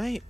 Alright,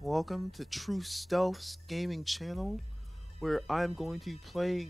welcome to True Stealth's gaming channel, where I'm going to play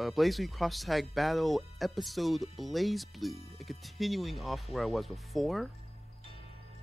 uh, BlazBlue Cross Tag Battle episode BlazBlue, and continuing off where I was before.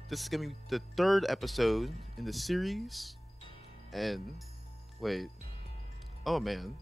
This is going to be the third episode in the series, and wait, oh man,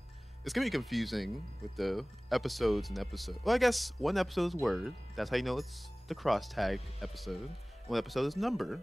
it's going to be confusing with the episodes and episode. Well, I guess one episode is word, that's how you know it's the Cross Tag episode. One episode is number,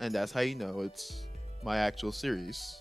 and that's how you know it's my actual series.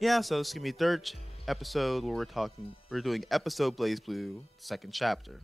Yeah, so it's gonna be third episode where we're talking. We're doing episode BlazBlue, second chapter.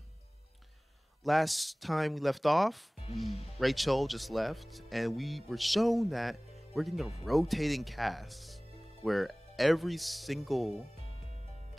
Last time we left off, we Rachel just left, and we were shown that we're getting a rotating cast where every single,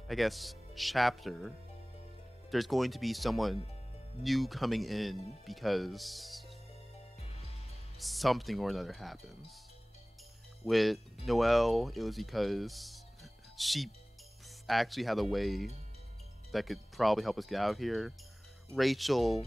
I guess, chapter, there's going to be someone new coming in because something or another happens. With Noel, it was because she actually had a way that could probably help us get out of here. Rachel,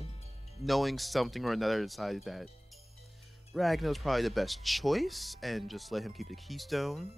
knowing something or another, decided that Ragna was probably the best choice and just let him keep the keystone,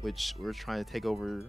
which we're trying to take over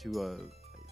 to uh,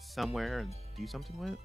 somewhere and do something with.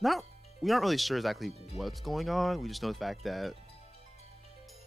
Not, we aren't really sure exactly what's going on. We just know the fact that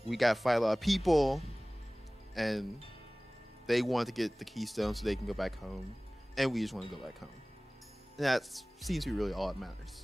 we got fight a lot of people, and they want to get the keystone so they can go back home, and we just want to go back home. And that seems to be really all that matters.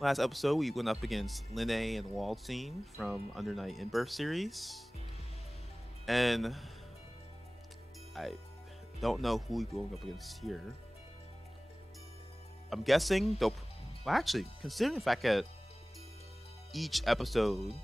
Last episode, we went up against Linne and Waldstein from Under Night In-Birth series, and I don't know who we're going up against here. I'm guessing they'll. Well, actually, considering the fact that each episode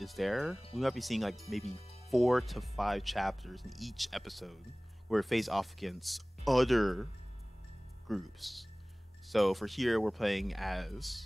is there, we might be seeing like maybe four to five chapters in each episode where it face off against other groups. So for here, we're playing as.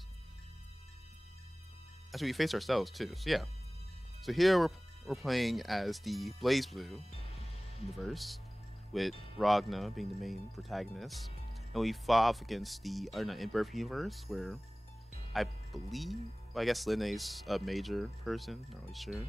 Actually, we face ourselves too. So yeah. So here we're we're playing as the BlazBlue universe, with Ragna being the main protagonist, and we fought off against the Under Night In-Birth universe, where I believe I guess Linne's a major person. Not really sure.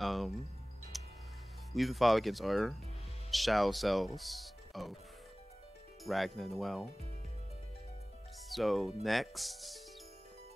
Um, we even fought against our Shao cells of Ragna Noel. So next,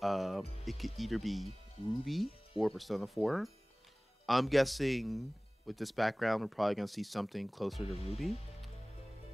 uh, it could either be RWBY or Persona 4. I'm guessing with this background, we're probably gonna see something closer to RWBY.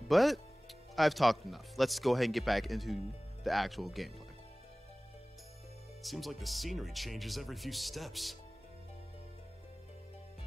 But I've talked enough. Let's go ahead and get back into the actual gameplay. Seems like the scenery changes every few steps.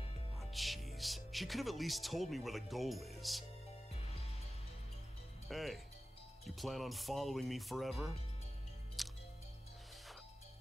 Oh, jeez. She could have at least told me where the goal is. Hey, you plan on following me forever?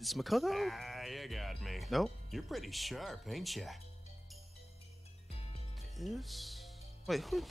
Is Makoto? Ah, you got me. No. You're pretty sharp, ain't you? Is wait who?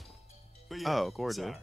Yeah, Oh, Gordon. Sorry.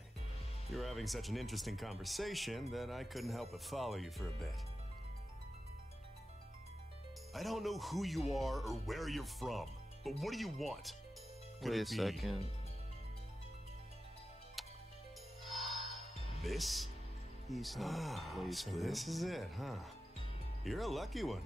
You were having such an interesting conversation that I couldn't help but follow you for a bit. I don't know who you are or where you're from, but what do you want? Could Wait a be second. This? He's not Ah, Blaze so this is it, huh? You're a lucky one.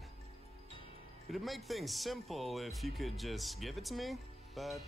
It'd make things simple if you could just give it to me, but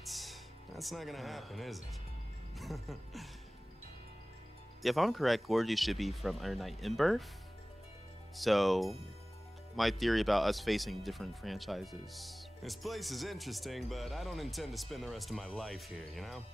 that's not gonna happen, is it? If I'm correct, Gordeau should be from Under Night In-Birth. So, my theory about us facing different franchises. This place is interesting, but I don't intend to spend the rest of my life here, you know?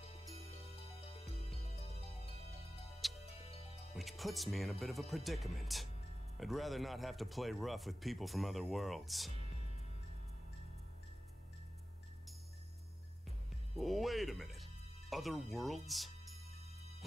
Which puts me in a bit of a predicament. I'd rather not have to play rough with people from other worlds. Wait a minute. Other worlds?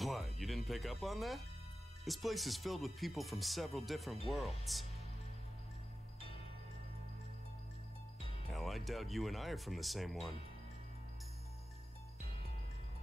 What, you didn't pick up on that? This place is filled with people from several different worlds. I doubt you and I are from the same one.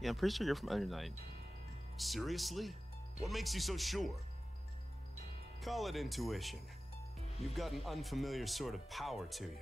Yeah, I'm pretty sure you're from Under Night. Seriously? What makes you so sure? Call it intuition. You've got an unfamiliar sort of power to you.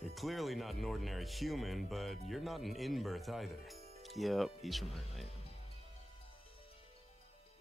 You're clearly not an ordinary human, but you're not an in-birth either. Yep, he's from Under Night.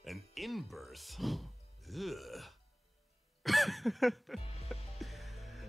An in-birth? Ugh.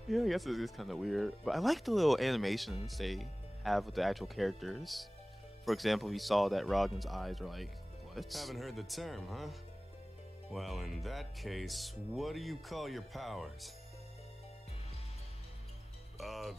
Yeah, I guess it is kind of weird, but I like the little animations they have with the actual characters. For example, we saw that Rogan's eyes were like, "What?" Haven't heard the term, huh? Well, in that case, what do you call your powers? Uh,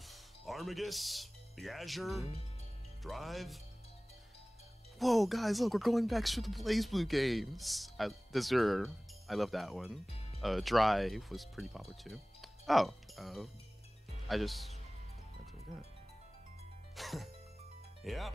Ars Magus, the Azure, Mm-hmm. Drive. Whoa, guys, look, we're going back to the BlazBlue games. I, the Zur, I love that one. Uh, Drive was pretty popular too. Oh, uh, I just. That's like that. Yeah,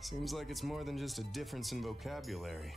seems like it's more than just a difference in vocabulary.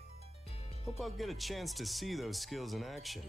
Hope I'll get a chance to see those skills in action.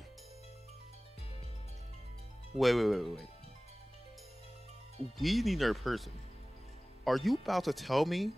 Wait, wait, wait, wait, wait. We need our person. Are you about to tell me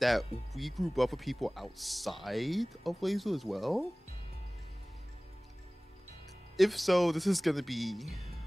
that we grew up with people outside of Blue as well? If so, this is gonna be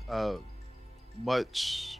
a much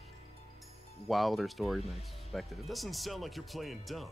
wilder story than I expected. It doesn't sound like you're playing dumb.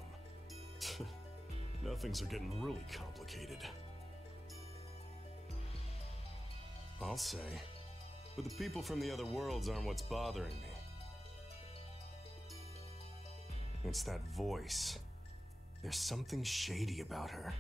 now things are getting really complicated. I'll say. But the people from the other worlds aren't what's bothering me. It's that voice. There's something shady about her.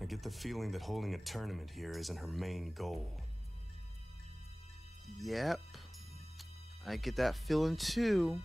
I get the feeling that holding a tournament here isn't her main goal. Yep. I get that feeling too.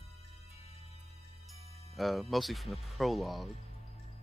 Uh, mostly from the prologue.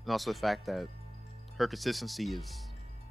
And also the fact that her consistency is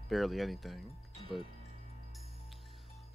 barely anything. But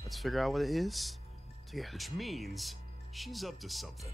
let's figure out what it is together. Which means she's up to something.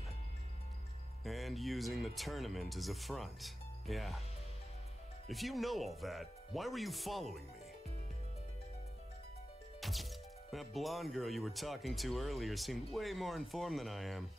And using the tournament as a front. Yeah. If you know all that, why were you following me? That blonde girl you were talking to earlier seemed way more informed than I am.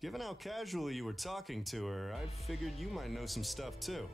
Given how casually you were talking to her, I figured you might know some stuff too.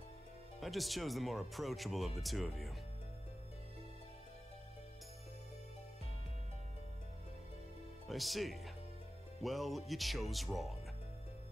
I just chose the more approachable of the two of you. I see. Well, you chose wrong.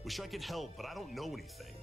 Wish I could help, but I don't know anything.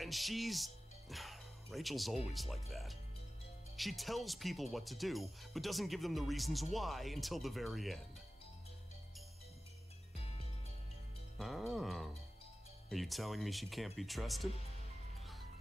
And she's. Rachel's always like that. She tells people what to do, but doesn't give them the reasons why until the very end. Oh. Are you telling me she can't be trusted?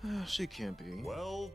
Uh, she can't be. Well.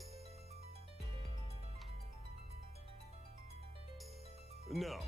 No,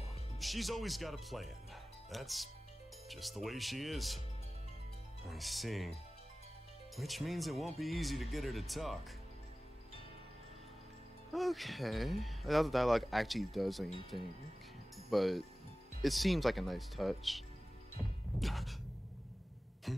she's always got a plan. That's just the way she is. I see. Which means it won't be easy to get her to talk. Okay. I doubt the dialogue actually does anything, but it seems like a nice touch. Hmm?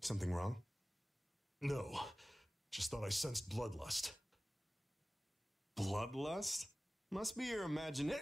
Something wrong? No, just thought I sensed bloodlust. Bloodlust? Must be your imagination.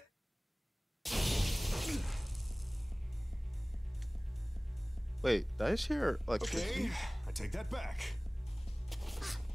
Wait, did I just hear like Okay, I take that back.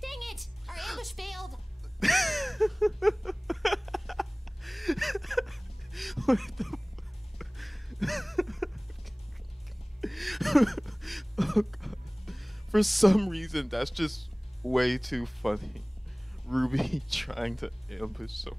Dang it! Our ambush failed. For some reason, that's just way too funny. Ruby trying to ambush someone.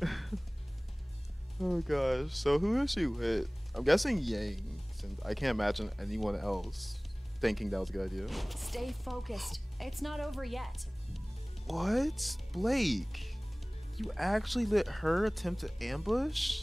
oh gosh. So who is she with? I'm guessing Yang, since I can't imagine anyone else thinking that was a good idea. Stay focused. It's not over yet. What? Blake? You actually let her attempt to ambush?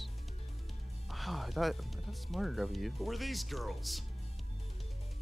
Ah, I thought that's smarter of you. Who are these girls?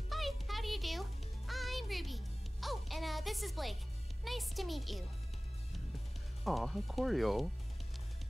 Hi, how do you do? I'm Ruby. Oh, and uh, this is Blake. Nice to meet you. Aw, how cordial.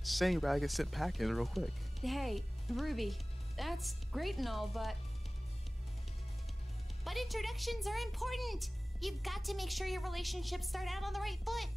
Saying I get sent packing real quick. Hey, Ruby, that's great and all, but But introductions are important. You've got to make sure your relationships start out on the right foot.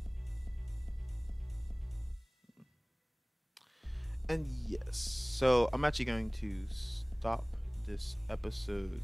And yes, so I'm actually going to stop this episode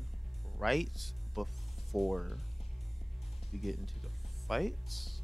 right before we get into the fights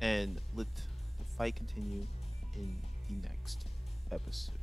and let the fight continue in the next episode.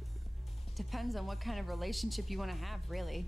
depends on what kind of relationship you want to have, really.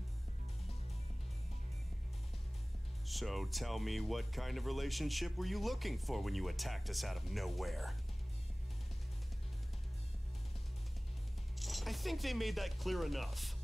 So tell me, what kind of relationship were you looking for when you attacked us out of nowhere? I think they made that clear enough.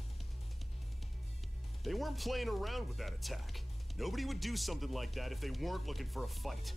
They weren't playing around with that attack. Nobody would do something like that if they weren't looking for a fight.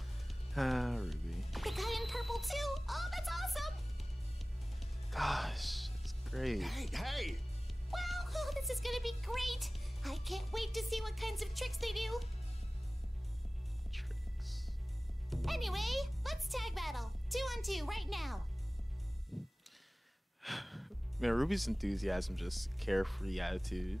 Man, Ruby's enthusiasm, just carefree attitude,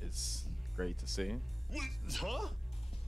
is great to see. What? Huh?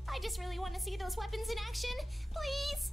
I just really want to see those weapons in action. Please!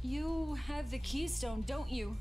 You have the keystone, don't you?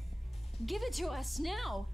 Give it to us now.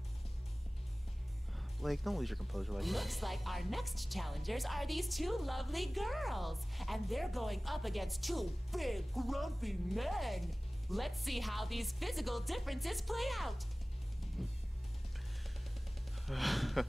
Blake, don't lose your composure like that. Looks like our next challengers are these two lovely girls, and they're going up against two big, grumpy men. Let's see how these physical differences play out.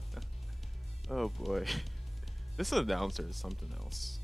Oh boy. This announcer is something else.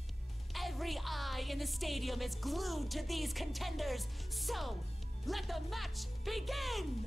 Every eye in the stadium is glued to these contenders, so let the match begin!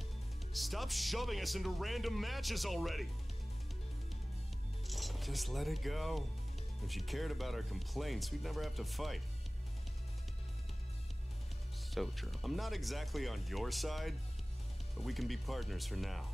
Stop shoving us into random matches already! Just let it go. If she cared about our complaints, we'd never have to fight. So true. I'm not exactly on your side, but we can be partners for now.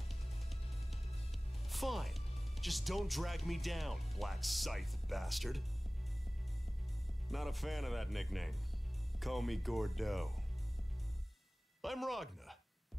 Fine. Just don't drag me down, Black Scythe bastard. Not a fan of that nickname. Call me Gordeau. I'm Ragna.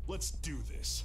Let's do this.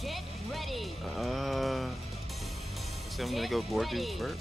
Get ready! Uh, I say I'm gonna go Gordeau first.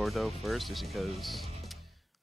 Gordeau first, just because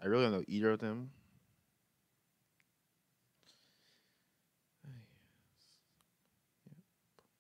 I really don't know either of them.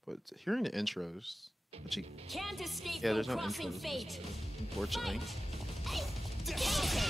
But hearing the intros, actually, Can't escape yeah, there's no intros, fate. unfortunately.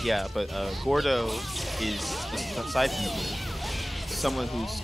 Yeah, but uh, Gordeau is, is aside from someone who's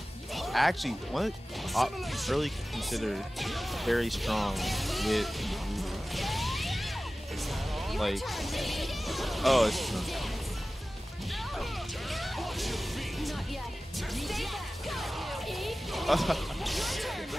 actually one uh, really considered very strong with. Like oh it's.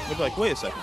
They'd be like wait a second.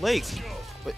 Blake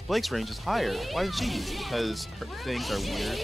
Blake's range is higher. Why didn't she? Use it because her things are weird.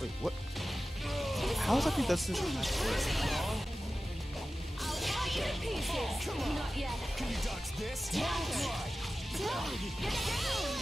Wait what? How that think that's this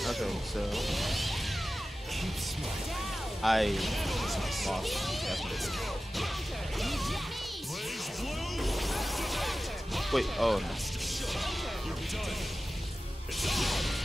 Okay, so I lost. That's Wait, oh.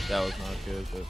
That was not good, but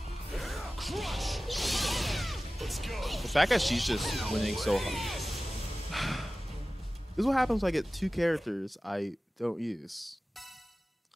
the fact that she's just winning so hard. This is what happens when I get two characters I don't use.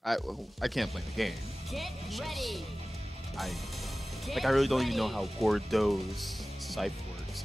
I I can't play the game. Get ready! I like I really don't even know how Gordeau's scythe works.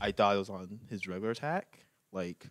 I thought it was on his regular attack, like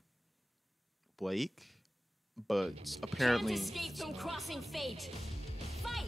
Blake, but apparently Can't escape from crossing fate. Fight!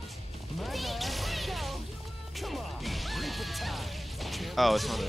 oh, it's not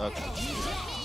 a okay.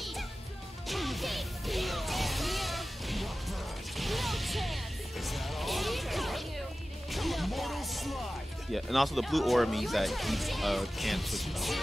Yeah, and also the blue aura means that he uh, can't switch. it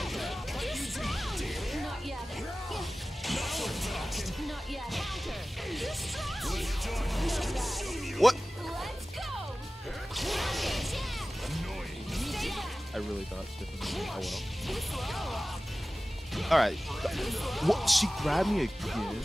Not yet. Not yet. up. What? I really thought differently. Oh well. All right. What? She grabbed me again.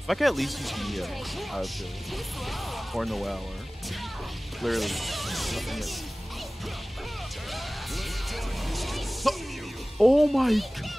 If I could at least use Mia, I would feel. Or Noel, or clearly. Nothing. Oh my! God.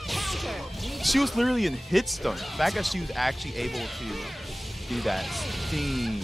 She was literally in hit stun. The fact that she was actually able to do that sting.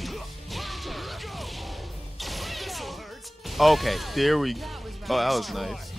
Okay, there we. Go Oh, that was nice.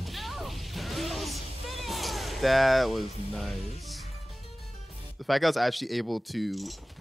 That was nice. The fact I was actually able to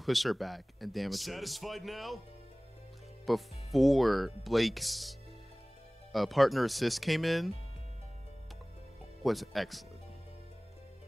push her back and damage her Satisfied now? before Blake's uh, partner assist came in was excellent.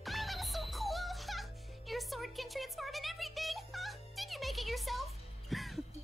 Oh, that was so cool! Ha! Your sword can transform in everything! Huh? Did you make it yourself?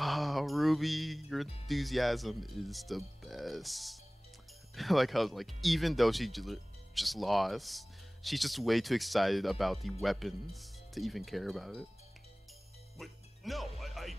Ah, Ruby, your enthusiasm is the best. like how, like, even though she just lost, she's just way too excited about the weapons to even care about it. But no, I, I.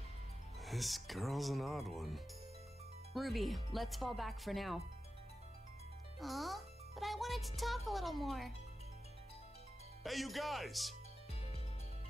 This girl's an odd one. Ruby, let's fall back for now. Aw, but I wanted to talk a little more. Hey, you guys!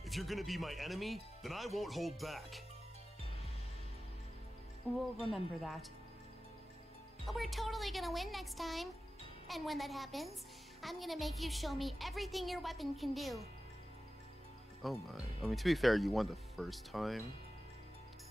If you're gonna be my enemy, then I won't hold back. We'll remember that. But we're totally gonna win next time. And when that happens, I'm gonna make you show me everything your weapon can do. Oh my. I mean, to be fair, you won the first time.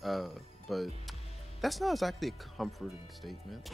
Uh, but that's not exactly a comforting statement.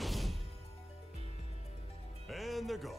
And they're gone.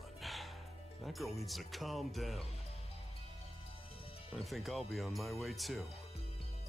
That girl needs to calm down. I think I'll be on my way too.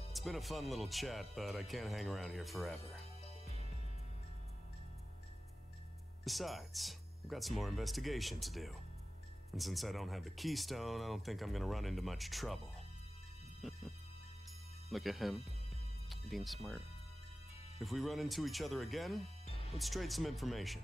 It's been a fun little chat, but I can't hang around here forever. Besides, I've got some more investigation to do. And since I don't have the keystone, I don't think I'm gonna run into much trouble. Look at him, being smart. If we run into each other again, let's trade some information.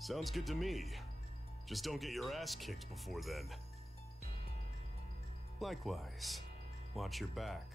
Sounds good to me. Just don't get your ass kicked before then. Likewise, watch your back.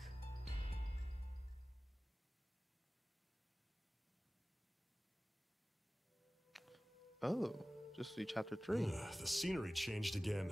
Oh, just see chapter three. Ugh, the scenery changed again.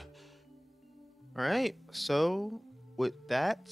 All right. So with that,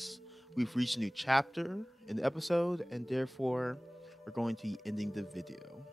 we've reached a new chapter in the episode, and therefore we're going to be ending the video.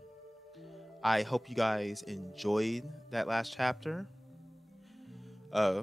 I hope you guys enjoyed that last chapter. Uh,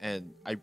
and I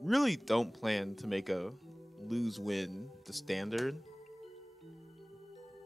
really don't plan to make a lose win the standard.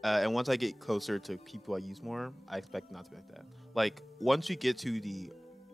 Uh, and once I get closer to people I use more, I expect not to be like that. Like once you get to the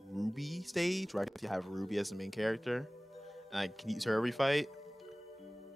Ruby stage, get to have Ruby as the main character, and I can use her every fight,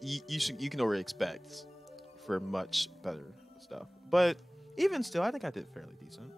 you, you should you can already expect for much better stuff. But even still, I think I did fairly decent.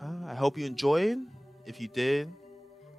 Uh, I hope you enjoyed. If you did,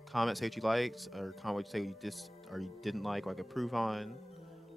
comment say what you liked, or comment say what you dis or you didn't like, or I could approve on,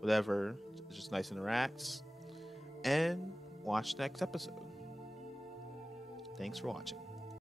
whatever. It's just nice interacts. And watch next episode. Thanks for watching.